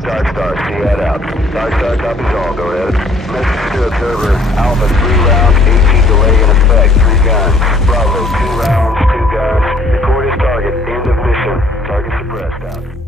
Star Star, CAD out. Star Star copies all, go ahead. Message to observer, Alpha 3 rounds, 18 delay in effect, 3 guns. Bravo, 2 rounds, 2 guns. Record his target, end of mission. Target suppressed, out.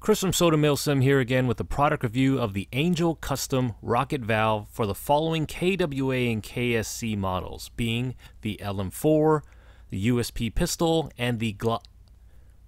Chris from SOTA MilSim here again with a product review of the Angel Custom Rocket Valve for the following KWA and KSC models, being the LM4, the USP pistol, and the Glock.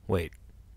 Wait,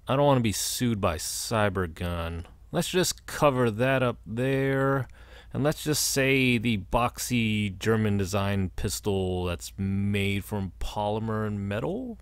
I don't want to be sued by Cybergun. Let's just cover that up there. And let's just say the boxy German design pistol that's made from polymer and metal?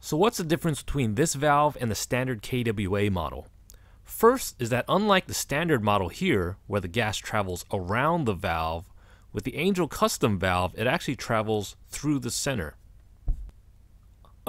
So what's the difference between this valve and the standard KWA model? First is that unlike the standard model here, where the gas travels around the valve, with the Angel Custom valve, it actually travels through the center.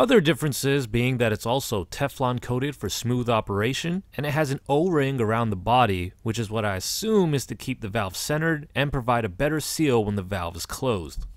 Other differences being that it's also Teflon coated for smooth operation, and it has an O-ring around the body, which is what I assume is to keep the valve centered and provide a better seal when the valve is closed.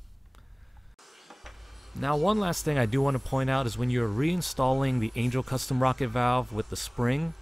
Now one last thing I do want to point out is when you're reinstalling the Angel Custom Rocket Valve with the spring,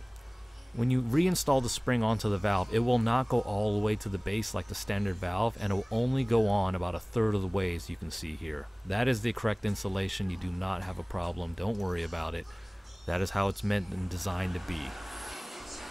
when you reinstall the spring onto the valve, it will not go all the way to the base like the standard valve, and it will only go on about a third of the way as you can see here. That is the correct installation, you do not have a problem, don't worry about it. That is how it's meant and designed to be.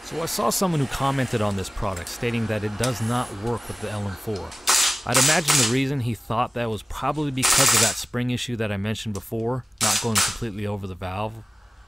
So I saw someone who commented on this product stating that it does not work with the LM4. I'd imagine the reason he thought that was probably because of that spring issue that I mentioned before, not going completely over the valve,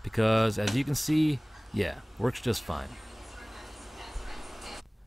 because as you can see, yeah, works just fine.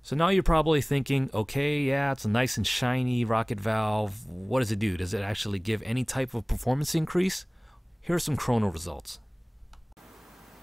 So now you're probably thinking, okay, yeah, it's a nice and shiny rocket valve. What does it do? Does it actually give any type of performance increase? Here are some chrono results.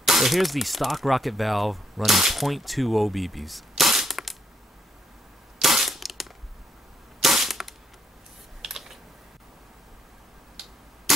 So here's the stock rocket valve running 0.20 BBs.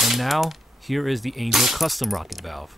And now, here is the Angel Custom Rocket Valve.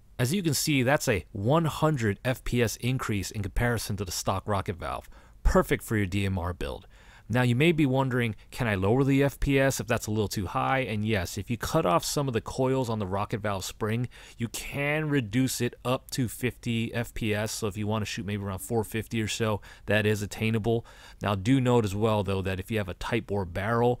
As you can see, that's a 100 FPS increase in comparison to the stock rocket valve. Perfect for your DMR build. Now you may be wondering, can I lower the FPS if that's a little too high? And yes, if you cut off some of the coils on the rocket valve spring, you can reduce it up to 50 FPS. So if you want to shoot maybe around 450 or so, that is attainable. Now do note as well though that if you have a tight bore barrel,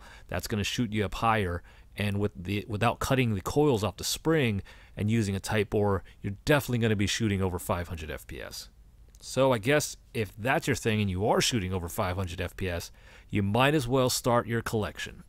that's going to shoot you up higher. And with the without cutting the coils off the spring and using a tight bore, you're definitely going to be shooting over 500 FPS. So I guess if that's your thing and you are shooting over 500 FPS, you might as well start your collection.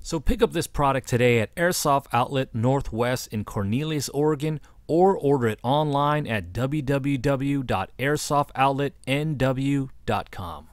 So pick up this product today at Airsoft Outlet Northwest in Cornelius, Oregon, or order it online at www.airsoftoutletnw.com.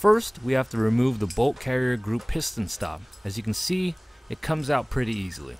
First, we have to remove the bolt carrier group piston stop. As you can see, it comes out pretty easily.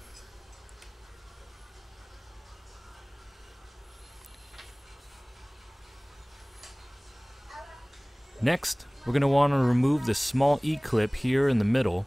Next, we're going to want to remove the small E-clip here in the middle.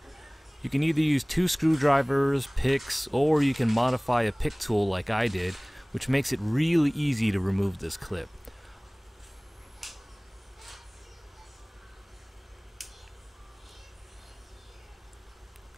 You can either use two screwdrivers, picks, or you can modify a pick tool like I did, which makes it really easy to remove this clip.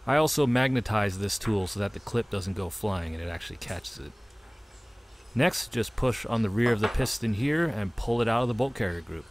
I also magnetize this tool so that the clip doesn't go flying and it actually catches it. Next, just push on the rear of the piston here and pull it out of the bolt carrier group.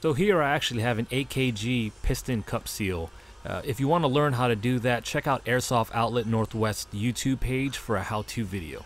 So here I actually have an AKG piston cup seal. Uh, if you want to learn how to do that, check out Airsoft Outlet Northwest YouTube page for a how-to video.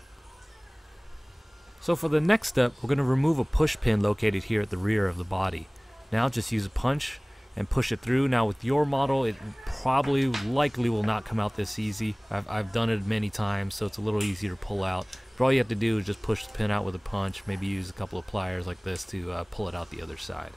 So for the next step, we're going to remove a push pin located here at the rear of the body. Now just use a punch and push it through. Now with your model, it probably likely will not come out this easy. I've, I've done it many times, so it's a little easier to pull out. But all you have to do is just push the pin out with a punch, maybe use a couple of pliers like this to uh, pull it out the other side.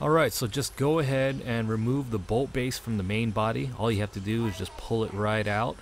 Alright, so just go ahead and remove the bolt base from the main body. All you have to do is just pull it right out.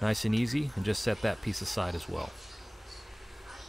Nice and easy, and just set that piece aside as well.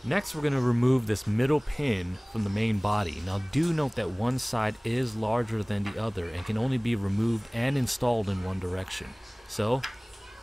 Next, we're going to remove this middle pin from the main body. Now do note that one side is larger than the other and can only be removed and installed in one direction. So,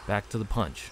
back to the punch.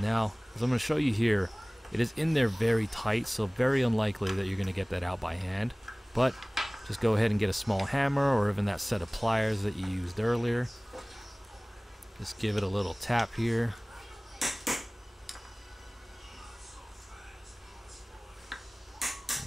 Now, as I'm going to show you here, It is in there very tight, so very unlikely that you're going to get that out by hand. But just go ahead and get a small hammer or even that set of pliers that you used earlier. Just give it a little tap here.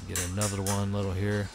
Get another one little here.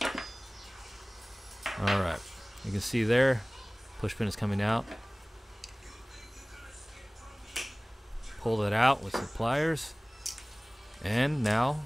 Alright, you can see there, push pin is coming out. Pull that out with the pliers. And now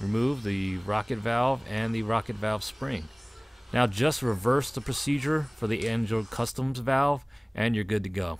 remove the rocket valve and the rocket valve spring. Now just reverse the procedure for the Angel Customs valve and you're good to go.